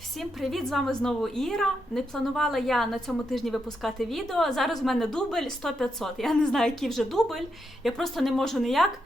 Всім привіт! З вами знову Іра. Не планувала я на цьому тижні випускати відео. Зараз в мене дубль 100-500. Я не знаю, який вже дубль. Я просто не можу ніяк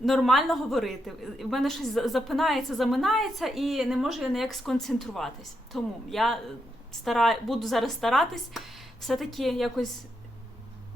нормально говорити. В мене щось запинається, заминається, і не можу я ніяк сконцентруватись. Тому я е, стара... буду зараз старатись все-таки якось.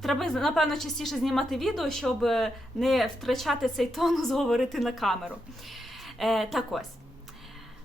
Треба, напевно, частіше знімати відео, щоб е, не втрачати цей тонус говорити на камеру. Е, так ось.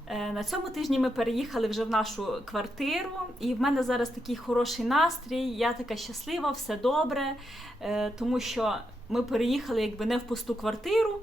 Е, На цьому тижні ми переїхали вже в нашу квартиру, і в мене зараз такий хороший настрій. Я така щаслива, все добре, е, тому що ми переїхали якби не в пусту квартиру.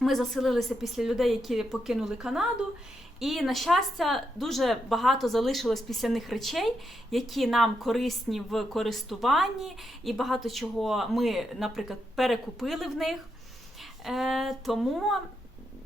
Ми заселилися після людей, які покинули Канаду. І, на щастя, дуже багато залишилось післяних речей, які нам корисні в користуванні, і багато чого ми, наприклад, перекупили в них. Е, тому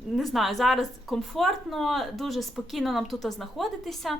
не знаю, зараз комфортно, дуже спокійно нам тут знаходитися.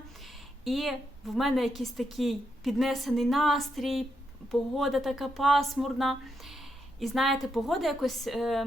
І в мене якийсь такий піднесений настрій, погода така пасмурна. І знаєте, погода якось е,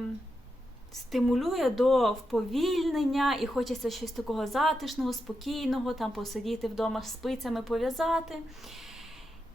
стимулює до вповільнення, і хочеться щось такого затишного, спокійного, там посидіти вдома з спицями, пов'язати.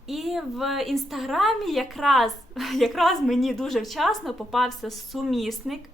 І в інстаграмі якраз, якраз мені дуже вчасно попався сумісник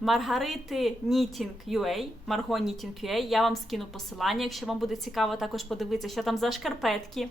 Маргарити Knitting UA, Марго Knitting UA. Я вам скину посилання, якщо вам буде цікаво також подивитися, що там за шкарпетки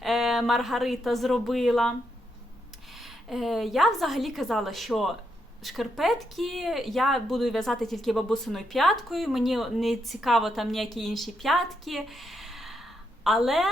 е, Маргарита зробила. Е, я взагалі казала, що шкарпетки я буду в'язати тільки бабусиною п'яткою, мені не цікаво там ніякі інші п'ятки. Але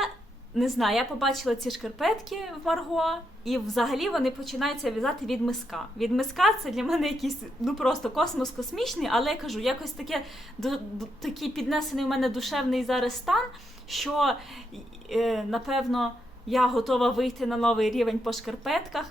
не знаю, я побачила ці шкарпетки в Марго, і взагалі вони починаються в'язати від миска. Від миска це для мене якийсь ну просто космос космічний, але я кажу, якось таке ду- ду- такий піднесений у мене душевний зараз стан, що е, напевно я готова вийти на новий рівень по шкарпетках.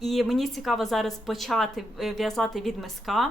І мені цікаво зараз почати е, в'язати від миска.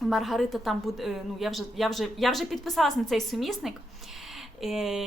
Маргарита там буде. е, Ну, я вже, я вже, я вже підписалась на цей сумісник.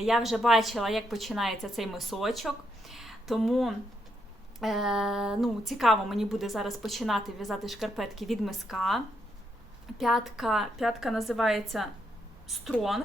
Я вже бачила, як починається цей мисочок. Тому е, ну, цікаво мені буде зараз починати в'язати шкарпетки від миска. П'ятка, п'ятка називається Strong.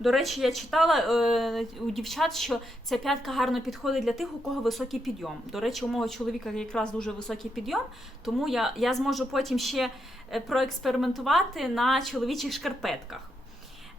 До речі, я читала е, у дівчат, що ця п'ятка гарно підходить для тих, у кого високий підйом. До речі, у мого чоловіка якраз дуже високий підйом, тому я, я зможу потім ще е, проекспериментувати на чоловічих шкарпетках.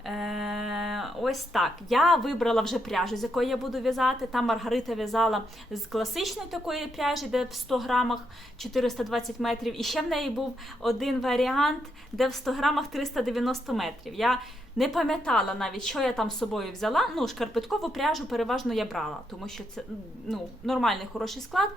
Е, ось так. Я вибрала вже пряжу, з якої я буду в'язати. Там Маргарита в'язала з класичної такої пряжі, де в 100 грамах 420 метрів. І ще в неї був один варіант, де в 100 грамах 390 метрів. Я не пам'ятала навіть, що я там з собою взяла. Ну, шкарпеткову пряжу переважно я брала, тому що це ну, нормальний хороший склад.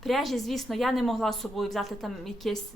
Пряжі, звісно, я не могла з собою взяти там якесь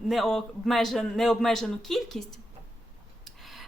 необмежен, необмежену кількість.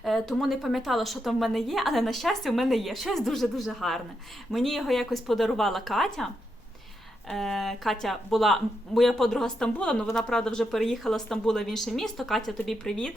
Е, Тому не пам'ятала, що там в мене є, але на щастя, в мене є щось дуже-дуже гарне. Мені його якось подарувала Катя. Е, Катя була моя подруга Стамбула, але вона, правда, вже переїхала з Стамбула в інше місто. Катя, тобі привіт.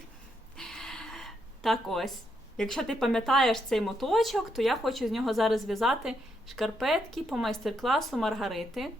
Так ось. Якщо ти пам'ятаєш цей моточок, то я хочу з нього зараз зв'язати шкарпетки по майстер-класу Маргарити.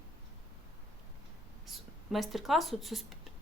Майстер-класу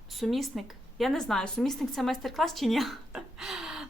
сумісник. Я не знаю, сумісник це майстер-клас чи ні.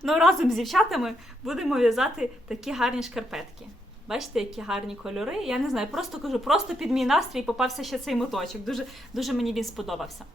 Ну, разом з дівчатами будемо в'язати такі гарні шкарпетки. Бачите, які гарні кольори. Я не знаю, просто кажу, просто під мій настрій попався ще цей моточок. Дуже, дуже мені він сподобався.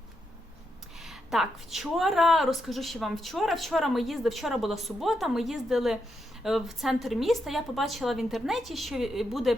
Так, вчора розкажу ще вам вчора. Вчора ми їздили, вчора була субота, ми їздили е, в центр міста. Я побачила в інтернеті, що буде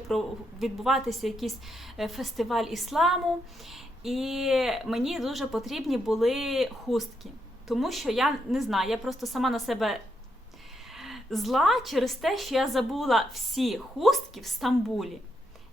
відбуватися якийсь е, фестиваль ісламу. І мені дуже потрібні були хустки. Тому що я не знаю, я просто сама на себе зла через те, що я забула всі хустки в Стамбулі.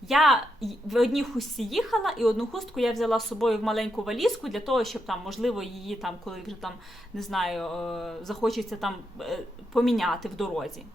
Я в одній хустці їхала, і одну хустку я взяла з собою в маленьку валізку для того, щоб там, можливо, її там, коли вже там не знаю, е, захочеться там е, поміняти в дорозі.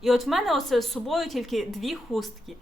І от в мене оце з собою тільки дві хустки.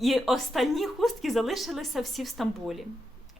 І останні хустки залишилися всі в Стамбулі.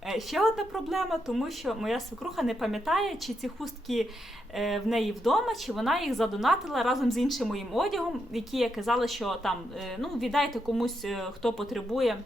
Е, Ще одна проблема, тому що моя свекруха не пам'ятає, чи ці хустки е, в неї вдома, чи вона їх задонатила разом з іншим моїм одягом, які я казала, що там е, ну, віддайте комусь, хто потребує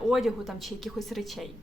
одягу там, чи якихось речей.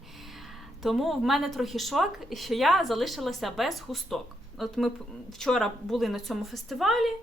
Тому в мене трохи шок, що я залишилася без хусток. От ми вчора були на цьому фестивалі,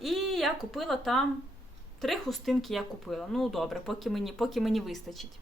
і я купила там три хустинки я купила. Ну, добре, поки мені, поки мені вистачить.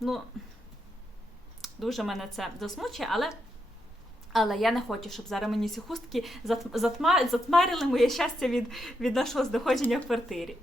Ну, дуже мене це засмучує, але, але я не хочу, щоб зараз мені ці хустки затма- затмарили моє щастя від, від нашого знаходження в квартирі.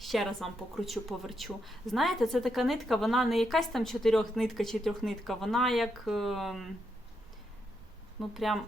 Ще раз вам покручу, поверчу. Знаєте, це така нитка, вона не якась там чотирьох нитка чи трьохнитка, вона як. ем, Ну, прям.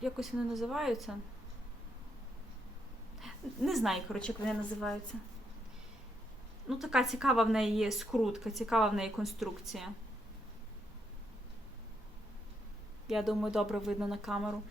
Якось вони називаються. Не знаю, коротше, як вони називаються. Ну, така цікава в неї є скрутка, цікава в неї конструкція. Я думаю, добре видно на камеру.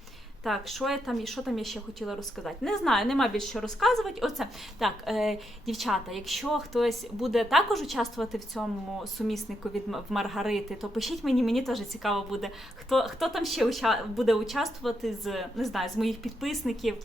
Так, що я там, що там я ще хотіла розказати? Не знаю, нема більше що розказувати. Оце так, е, дівчата, якщо хтось буде також участвувати в цьому суміснику від Маргарити, то пишіть мені, мені теж цікаво буде, хто, хто там ще уча- буде участвувати з не знаю, з моїх підписників.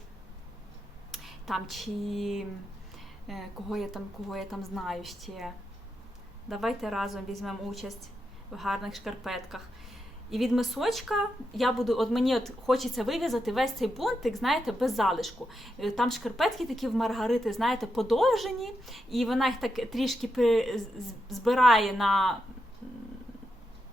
Там чи е, кого я там, кого я там знаю ще. Давайте разом візьмемо участь в гарних шкарпетках. І від мисочка я буду, от мені от хочеться вив'язати весь цей бунтик, знаєте, без залишку. Е, Там шкарпетки такі в Маргарити, знаєте, подовжені, і вона їх так трішки збирає на,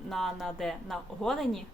на, на, де? на голені,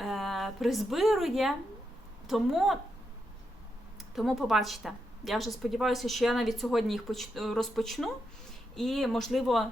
е, призбирує. Тому, тому побачите. Я вже сподіваюся, що я навіть сьогодні їх розпочну, і, можливо,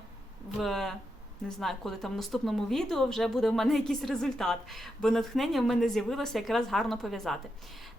в не знаю, коли там в наступному відео вже буде в мене якийсь результат, бо натхнення в мене з'явилося якраз гарно пов'язати.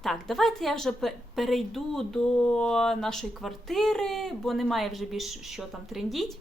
Так, давайте я вже перейду до нашої квартири, бо немає вже більш що там трендіть.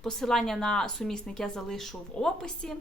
Посилання на сумісник я залишу в описі.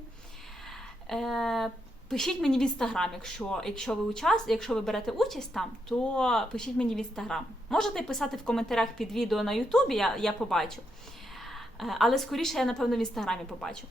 Пишіть мені в інстаграм, якщо, якщо, ви учас, якщо ви берете участь там, то пишіть мені в інстаграм. Можете писати в коментарях під відео на Ютубі, я, я побачу. Е, Але скоріше я, напевно, в інстаграмі побачу.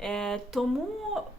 Е, тому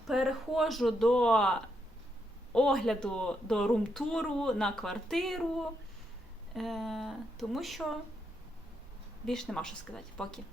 переходжу до огляду до румтуру на квартиру, е, тому що більш нема що сказати поки.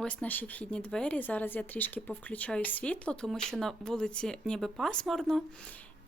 Ось наші вхідні двері. Зараз я трішки повключаю світло, тому що на вулиці ніби пасмурно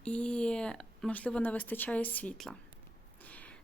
і, можливо, не вистачає світла.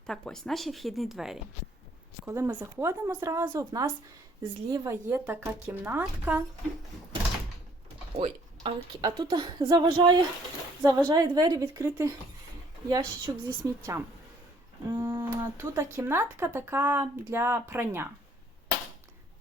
Так ось, наші вхідні двері. Коли ми заходимо зразу, в нас зліва є така кімнатка. Ой, а, а тут заважає, заважає двері відкрити ящичок зі сміттям. Тут кімнатка така для прання.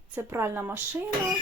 Це пральна машина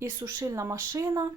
і сушильна машина.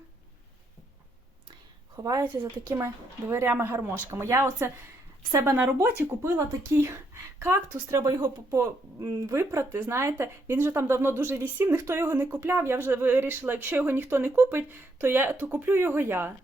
Ховається за такими дверями-гармошками. Я оце в себе на роботі купила такий кактус, треба його випрати. Знаєте, він же там давно дуже вісів, ніхто його не купляв. Я вже вирішила, якщо його ніхто не купить, то я то куплю його я.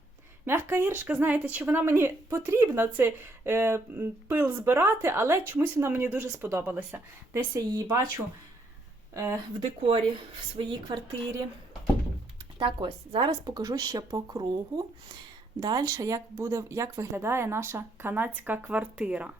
Мягка іршка, знаєте, чи вона мені потрібна, це е, пил збирати, але чомусь вона мені дуже сподобалася. Десь я її бачу е, в декорі в своїй квартирі. Так ось, зараз покажу ще по кругу. Далі, як, буде, як виглядає наша канадська квартира.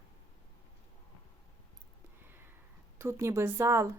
Тут ніби зал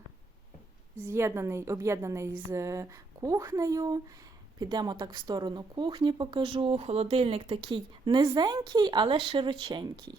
з'єднаний, об'єднаний з кухнею. Підемо так в сторону кухні, покажу. Холодильник такий низенький, але широченький.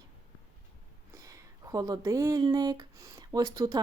Холодильник. Ось тут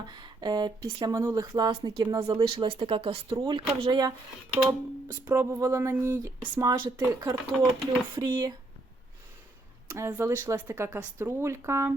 е, після минулих власників в нас залишилась така каструлька. Вже я проб, спробувала на ній смажити картоплю фрі. Е, залишилась така каструлька.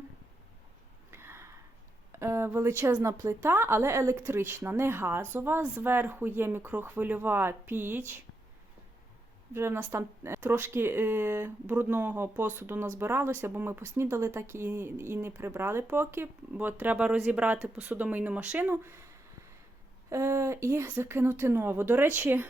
Е, величезна плита, але електрична, не газова. Зверху є мікрохвильова піч. Вже в нас там е, трошки е, брудного посуду назбиралося, бо ми поснідали так і, і не прибрали поки, бо треба розібрати посудомийну машину е, і закинути нову. До речі,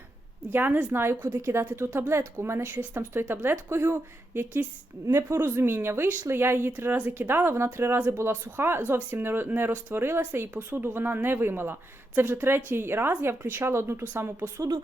я не знаю, куди кидати ту таблетку. У мене щось там з тою таблеткою, якісь непорозуміння вийшли. Я її три рази кидала, вона три рази була суха, зовсім не, ро- не розтворилася, і посуду вона не вимила. Це вже третій раз я включала одну ту саму посуду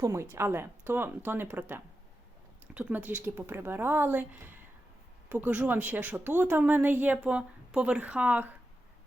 помить, але то, то не про те. Тут ми трішки поприбирали. Покажу вам ще, що тут в мене є по, по верхах.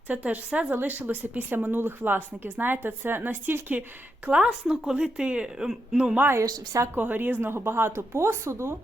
Це теж все залишилося після минулих власників. Знаєте, це настільки класно, коли ти ем, ну, маєш всякого різного багато посуду,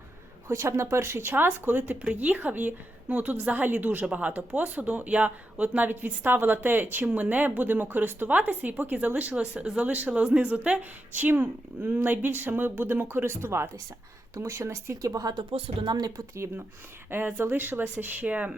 хоча б на перший час, коли ти приїхав і ну тут взагалі дуже багато посуду. Я от навіть відставила те, чим ми не будемо користуватися, і поки залишилося залишила знизу те, чим найбільше ми будемо користуватися. Тому що настільки багато посуду нам не потрібно. Е, залишилася ще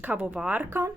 кавоварка.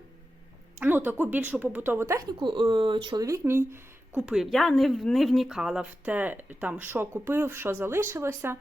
Ну, таку більшу побутову техніку е, чоловік мій купив. Я не, не вникала в те, там, що купив, що залишилося.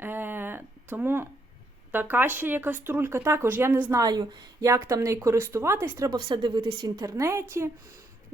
Е, тому така ще є каструлька. Також я не знаю, як там нею користуватись. Треба все дивитись в інтернеті.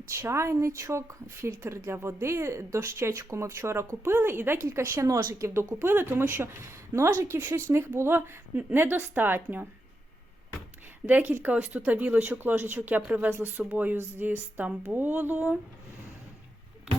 Чайничок, фільтр для води, дощечку ми вчора купили, і декілька ще ножиків докупили, тому що ножиків щось в них було недостатньо. Декілька ось тут вілочок, ложечок я привезла з собою зі Стамбулу.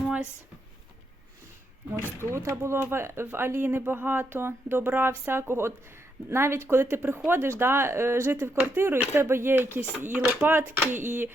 Ось. Ось тут було в, Аліни багато добра всякого. От навіть коли ти приходиш да, е, жити в квартиру, і в тебе є якісь і лопатки, і,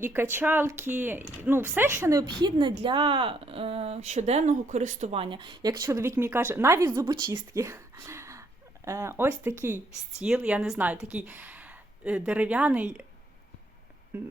і качалки, ну, все, що необхідне для е, щоденного користування. Як чоловік мій каже, навіть зубочистки. Е, ось такий стіл, я не знаю, такий е, дерев'яний.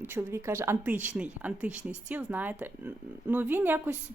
Чоловік каже, античний, античний стіл, знаєте. Ну, він якось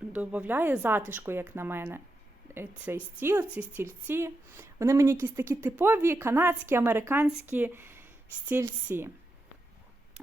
додає затишку, як на мене. Е, Цей стіл, ці стільці. Вони мені якісь такі типові канадські, американські стільці.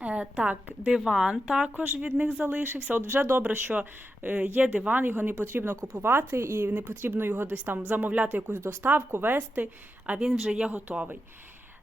Е, так, диван також від них залишився. От вже добре, що е, є диван, його не потрібно купувати, і не потрібно його десь там замовляти якусь доставку, вести, а він вже є готовий.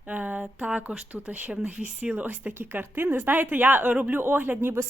Е, також тут ще в них висіли ось такі картини. Знаєте, я роблю огляд ніби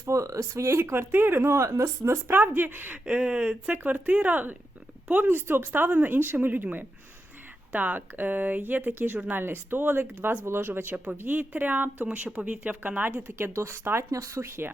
своєї квартири, але насправді е, ця квартира повністю обставлена іншими людьми. Так, е, є такий журнальний столик, два зволожувача повітря, тому що повітря в Канаді таке достатньо сухе.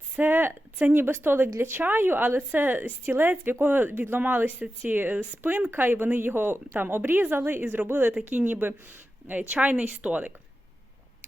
Це, це ніби столик для чаю, але це стілець, в якого відламалися ці е, спинка, і вони його там обрізали і зробили такий ніби е, чайний столик.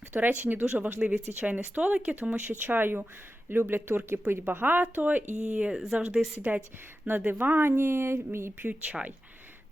В Туреччині дуже важливі ці чайні столики, тому що чаю люблять турки пить багато і завжди сидять на дивані і п'ють чай.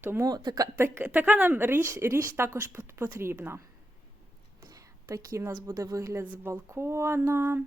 Тому така, так, така нам річ, річ також потрібна. Такий в нас буде вигляд з балкона.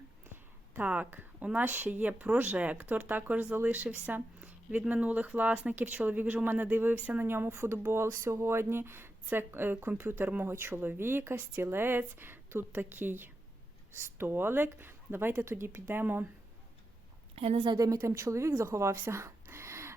Так, у нас ще є прожектор, також залишився від минулих власників. Чоловік же у мене дивився на ньому футбол сьогодні. Це е, комп'ютер мого чоловіка, стілець. Тут такий столик. Давайте тоді підемо. Я не знаю, де мій там чоловік заховався.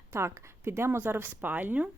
Так, підемо зараз в спальню.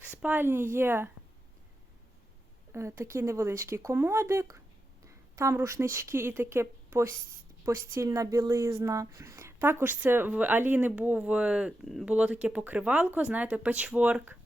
В спальні є е, такий невеличкий комодик, там рушнички і таке пос- постільна білизна. Також це в Аліни був, е, було таке покривалко, знаєте, печворк.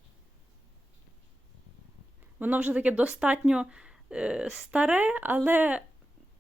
Воно вже таке достатньо е, старе, але,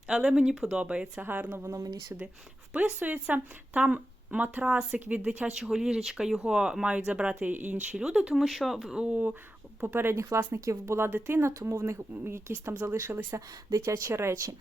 але мені подобається. Гарно воно мені сюди вписується. Там матрасик від дитячого ліжечка його мають забрати інші люди, тому що у попередніх власників була дитина, тому в них якісь там залишилися дитячі речі.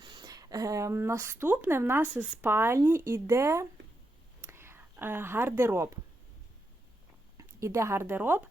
Е, наступне в нас із спальні іде е, гардероб. Іде гардероб,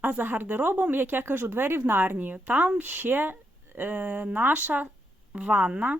а за гардеробом, як я кажу, двері в нарнію. Там ще е, наша ванна.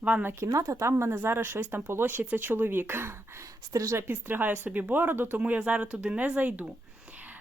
Ванна кімната, там в мене зараз щось там полощиться чоловік. Стриже, підстригає собі бороду, тому я зараз туди не зайду.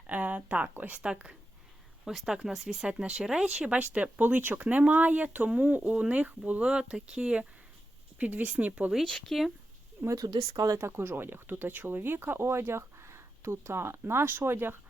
Е, так, ось так. Ось так у нас висять наші речі. Бачите, поличок немає, тому у них були такі підвісні полички. Ми туди склали також одяг. Тут чоловіка одяг, тут наш одяг.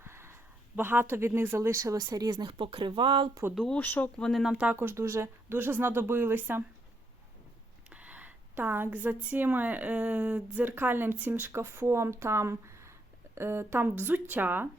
Багато від них залишилося різних покривал, подушок. Вони нам також дуже, дуже знадобилися. Так, за цим е, дзеркальним цим шкафом там, е, там взуття.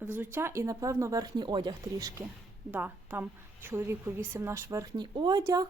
Взуття і, напевно, верхній одяг трішки. Да, там чоловік повісив наш верхній одяг.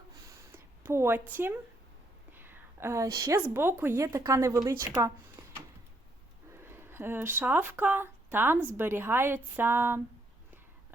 Потім е, ще збоку є така невеличка е, шафка, там зберігаються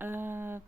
е,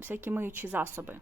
всякі миючі засоби.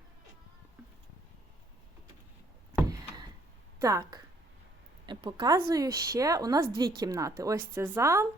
Так, показую ще. У нас дві кімнати. Ось це зал,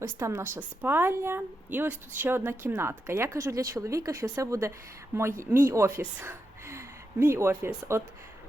ось там наша спальня, і ось тут ще одна кімнатка. Я кажу для чоловіка, що це буде мой, мій офіс. Мій офіс. От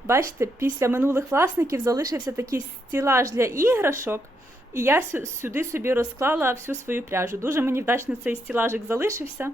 бачите, після минулих власників залишився такий стілаж для іграшок, і я сюди собі розклала всю свою пряжу. Дуже мені вдачно цей стілажик залишився.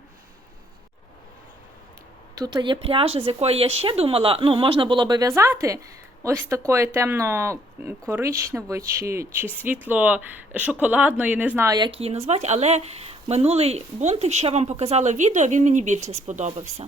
Тут є пряжа, з якої я ще думала, ну, можна було би в'язати. Ось такої темно-коричневої чи, чи світло-шоколадної, не знаю, як її назвати, але минулий бунтик, що я вам показала відео, він мені більше сподобався.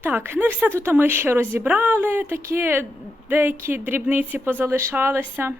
Так, не все тут ми ще розібрали, такі деякі дрібниці позалишалися.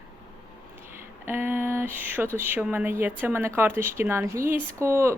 Е, що тут ще в мене є? Це в мене карточки на англійську,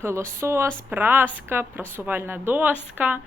пилосос, праска, прасувальна доска.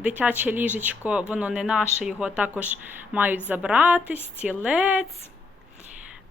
Дитяче ліжечко, воно не наше, його також мають забрати, стілець.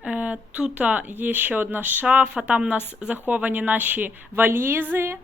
Е, Тут є ще одна шафа, там у нас заховані наші валізи.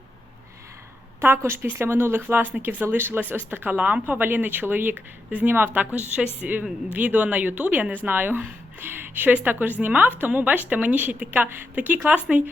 Також після минулих власників залишилась ось така лампа. Валіний чоловік знімав також щось е, відео на YouTube, я не знаю. Щось також знімав, тому бачите, мені ще така, такий класний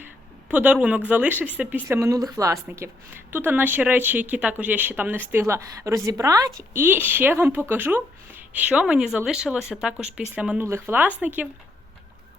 подарунок залишився після минулих власників. Тут наші речі, які також я ще там не встигла розібрати. І ще вам покажу, що мені залишилося також після минулих власників.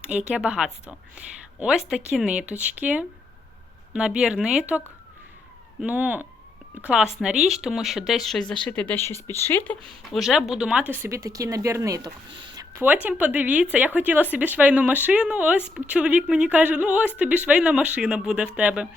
Яке багатство. Ось такі ниточки, набір ниток. Ну, класна річ, тому що десь щось зашити, десь щось підшити, вже буду мати собі такий набір ниток. Потім подивіться, я хотіла собі швейну машину. Ось чоловік мені каже: ну ось тобі швейна машина буде в тебе.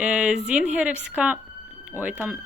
Е, Зінгерівська. Ой, там,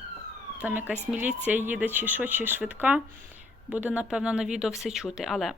там якась міліція їде, чи що, чи швидка. Буде, напевно, на відео все чути. Але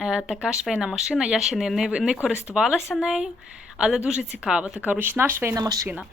е, така швейна машина, я ще не, не, не користувалася нею, але дуже цікаво, така ручна швейна машина.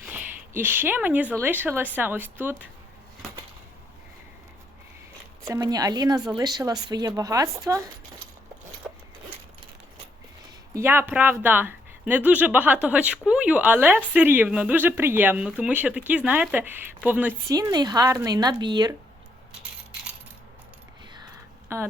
І ще мені залишилося ось тут. Це мені Аліна залишила своє багатство. Я, правда, не дуже багато гачкую, але все рівно дуже приємно, тому що такий, знаєте, повноцінний гарний набір.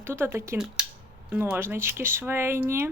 Тут такі ножнички швейні.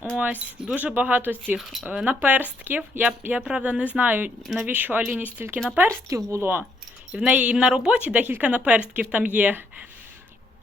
Ось, дуже багато цих е, наперстків. Я, я правда, не знаю, навіщо Аліні стільки наперстків було. В неї і на роботі декілька наперстків там є.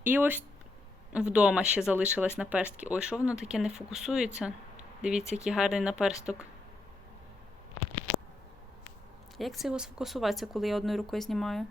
І ось вдома ще залишилось наперстки. Ой, що воно таке не фокусується? Дивіться, який гарний наперсток. Як це його сфокусуватися, коли я одною рукою знімаю?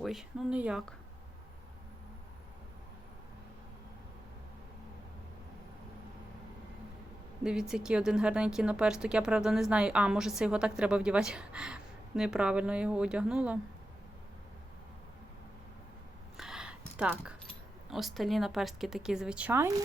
Ой, ну ніяк. Дивіться, який один гарненький наперсток. Я правда не знаю. А, може це його так треба вдівати. Неправильно його одягнула. Так, остальні наперстки такі звичайні.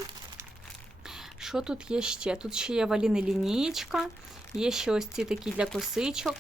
Що тут є ще? Тут ще є валіни лінієчка, є ще ось ці такі для косичок.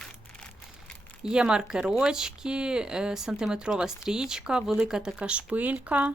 Є маркерочки, е, сантиметрова стрічка, велика така шпилька.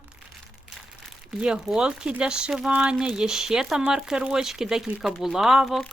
Є голки для шивання, є ще там маркерочки, декілька булавок.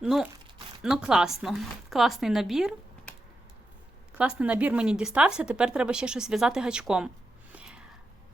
Ну, ну класно. Класний набір. Класний набір мені дістався. Тепер треба ще щось зв'язати гачком.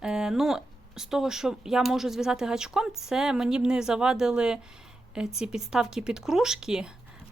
Е, ну, з того, що я можу зв'язати гачком, це мені б не завадили е, ці підставки під кружки.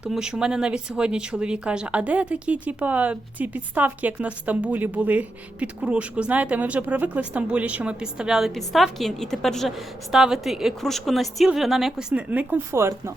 Тому що в мене навіть сьогодні чоловік каже: а де такі, типа, ці підставки, як на Стамбулі були під кружку? Знаєте, ми вже привикли в Стамбулі, що ми підставляли підставки, і тепер вже ставити е, кружку на стіл вже нам якось некомфортно.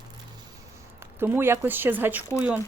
Тому якось ще згачкую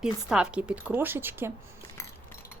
підставки під кружечки.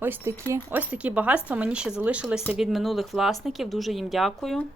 Ось такі, ось такі багатства мені ще залишилися від минулих власників. Дуже їм дякую.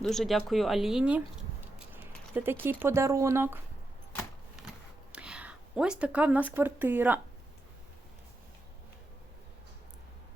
Дуже дякую Аліні за такий подарунок. Ось така в нас квартира.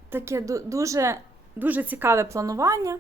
Таке дуже, дуже цікаве планування.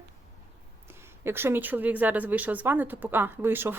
Якщо мій чоловік зараз вийшов з ванни, то пок... А, вийшов.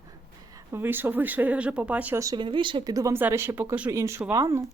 Вийшов, вийшов. Я вже побачила, що він вийшов. Піду вам зараз ще покажу іншу ванну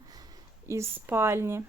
із спальні.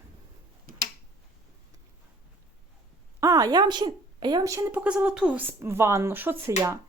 А, я вам ще. Я вам ще не показала ту ванну. Що це я?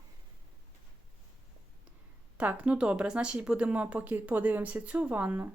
Так, ну добре, значить будемо поки подивимося цю ванну.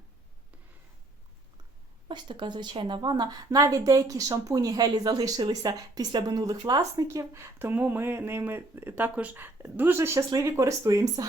Ось така звичайна ванна. Навіть деякі шампуні гелі залишилися після минулих власників, тому ми ними також дуже щасливі користуємося.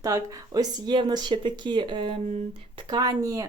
Так, ось є в нас ще такі ем, ткані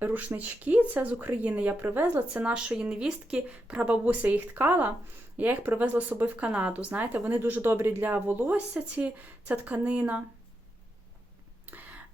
рушнички. Це з України я привезла. Це нашої невістки, прабабуся їх ткала. Я їх привезла з собою в Канаду. Знаєте, вони дуже добрі для волосся, ці, ця тканина.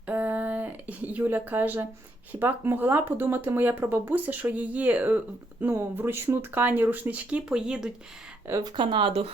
Е, Юля каже: хіба могла подумати моя прабабуся, що її е, ну, вручну ткані рушнички поїдуть е, в Канаду?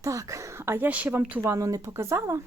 Так, а я ще вам ту ванну не показала.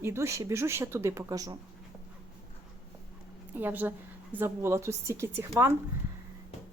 Іду ще, біжу ще туди покажу. Я вже забула тут стільки цих ванн.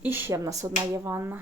І ще в нас одна є ванна.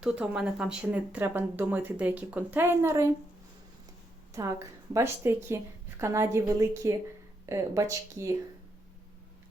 Тут у мене там ще не треба домити деякі контейнери. Так, бачите, які в Канаді великі е, бачки.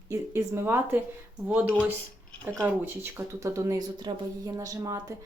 І, і змивати воду ось така ручечка. Тут донизу треба її нажимати.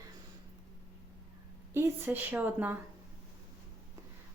І це ще одна.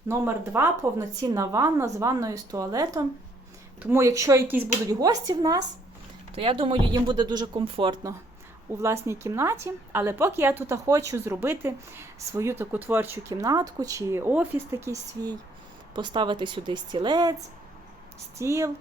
Номер два повноцінна ванна з ванною з туалетом. Тому, якщо якісь будуть гості в нас, то я думаю, їм буде дуже комфортно у власній кімнаті. Але поки я тут хочу зробити свою таку творчу кімнатку чи офіс такий свій, поставити сюди стілець, стіл.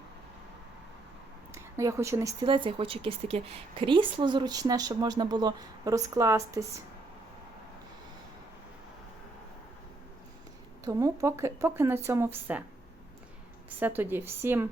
Ну, я хочу не стілець, я хочу якесь таке крісло зручне, щоб можна було розкластись. Тому поки, поки на цьому все. Все тоді. Всім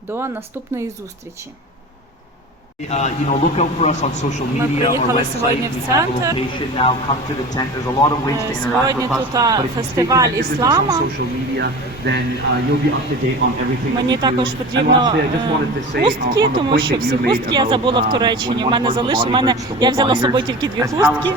до наступної зустрічі. Ми приїхали сьогодні в центр. Е, сьогодні тут, фестиваль іслама. uh, Мені також потрібно е, uh, хустки, тому що всі хустки я забула в um, Туреччині. У мене was the залиш, у мене я взяла з собою тільки дві хустки.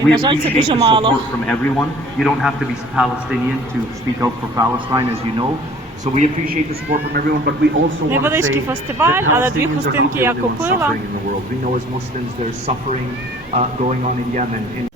І, на жаль, це дуже мало. Невеличкий say фестиваль, that але дві Palestinians are not хустинки я купила. suffering in the world. We know as Muslims there's suffering uh, going on in Yemen, in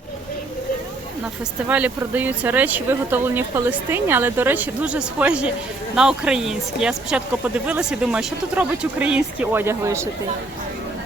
На фестивалі продаються речі, виготовлені в Палестині, але, до речі, дуже схожі на українські. Я спочатку подивилася і думаю, що тут робить український одяг вишитий.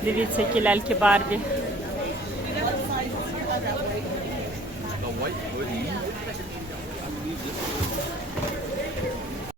Дивіться, які ляльки Барбі.